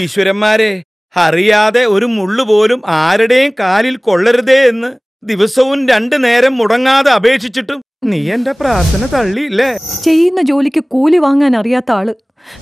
ഈശ്വരന്മാരെ അറിയാതെ ഒരു മുള്ളു പോലും ആരുടെയും കാലിൽ കൊള്ളരുതേ എന്ന് ദിവസവും രണ്ടു നേരം മുടങ്ങാതെ അപേക്ഷിച്ചിട്ടും നീ എന്റെ പ്രാർത്ഥന തള്ളിയില്ലേ? ചെയ്യുന്ന ജോലിക്ക് കൂലി വാങ്ങാൻ അറിയാത്ത ആൾ.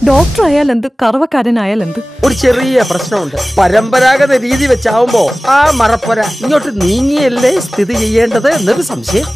ഡോക്ടർ ആയാൽ എന്ത് കറവക്കാരനായാൽ എന്ത് ഒരു ചെറിയ പ്രശ്നമുണ്ട്. പരമ്പരാഗത രീതി വെച്ചാവുമ്പോ ആ മറപ്പൊര ഇങ്ങോട്ട് നീങ്ങിയല്ലേ സ്ഥിതി ചെയ്യേണ്ടത് എന്നൊരു സംശയം.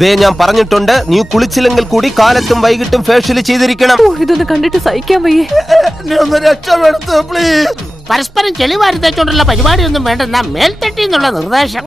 ദേ ഞാൻ പറഞ്ഞിട്ടുണ്ട് നീ കുളിച്ചില്ലെങ്കിൽ കൂടി കാലത്തും വൈകിട്ടും ഫേഷ്യൽ ചെയ്തിരിക്കണം. ഓ ഇതൊന്ന് കണ്ടിട്ട് സഹിക്കാൻ വയ്യേ. പരസ്പരം ചെളിവാരി തേച്ചോണ്ടുള്ള പരിപാടിയൊന്നും വേണ്ടെന്ന മേൽത്തട്ടി എന്നുള്ള നിർദ്ദേശം.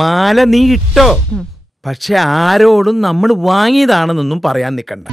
മാല നീ ഇട്ടോ? പക്ഷെ ആരോടും നമ്മൾ വാങ്ങിയതാണെന്നൊന്നും പറയാൻ നിൽക്കണ്ട.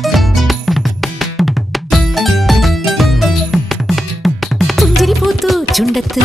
ചുണ്ടത്ത്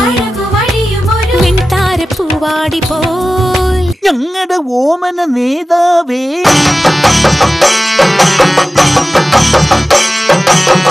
പോൽ ഞങ്ങളുടെ ഓമന നേതാവേ.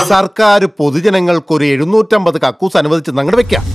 സർക്കാർ പൊതുജനങ്ങൾക്കൊരു എഴുന്നൂറ്റമ്പത് കക്കൂസ് അനുവദിച്ച് അങ്ങോട്ട് വെക്കാം.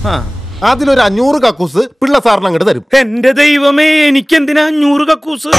അതിലൊരു അഞ്ഞൂറ് കക്കൂസ് പിള്ള സാറിന് അങ്ങോട്ട് തരും. എന്റെ ദൈവമേ എനിക്ക് എന്തിനാ അഞ്ഞൂറ് കക്കൂസ്?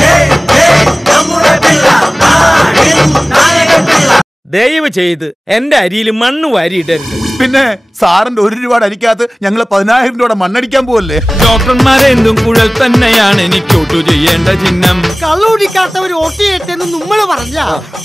ദയവ് ചെയ്ത് എന്റെ അരിയിൽ മണ്ണ് വാരിയിടരുത്. പിന്നെ സാറിന്റെ ഒരു രൂപയുടെ അരിക്കകത്ത് ഞങ്ങൾ പതിനായിരം രൂപയുടെ മണ്ണടിക്കാൻ പോവല്ലേ? ഡോക്ടർമാരെ എന്തും കുഴൽ തന്നെയാണ് എനിക്കോട്ടു ചെയ്യേണ്ട ചിഹ്നം. കള്ളുടിക്കാത്തവർ ഓട്ടിയേറ്റെന്ന് നമ്മൾ പറഞ്ഞ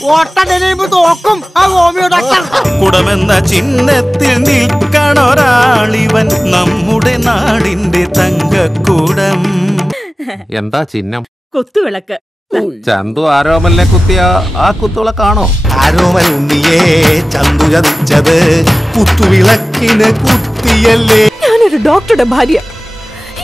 വോട്ടെണ്ണയുമ്പോ തോക്കും ആ ഹോമിയോ ഡോക്ടർ. കുടമെന്ന ചിഹ്നത്തിൽ നിൽക്കണൊരാളിവൻ നമ്മുടെ നാടിന്റെ തങ്കക്കൂടം. എന്താ ചിഹ്നം? കുത്തുവിളക്ക്. ചന്തു ആരോമലിനെ കുത്തിയ ആ കുത്തുവിളക്കാണോ ആരോമൽ ഉണ്ണിയേ ചന്തു ചതിച്ചത് കുത്തുവിളക്കിന് കുത്തിയല്ലേ? ഞാനൊരു ഡോക്ടറുടെ ഭാര്യ.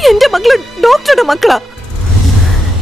എന്റെ മകൾ ഡോക്ടറുടെ മക്കളാ.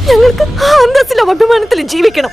ഞങ്ങൾക്ക് ആ അന്തസ്സിലും അഭിമാനത്തിലും ജീവിക്കണം.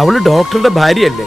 അവൾ ഡോക്ടറുടെ ഭാര്യയല്ലേ?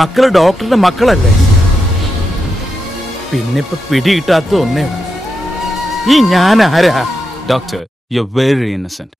മക്കൾ ഡോക്ടറുടെ മക്കളല്ലേ? പിന്നെ ഇപ്പൊ പിടികിട്ടാത്ത ഒന്നേ. ഈ ഞാൻ ആരാ ഡോക്ടർ യു വെരി ഇന്നസെന്റ്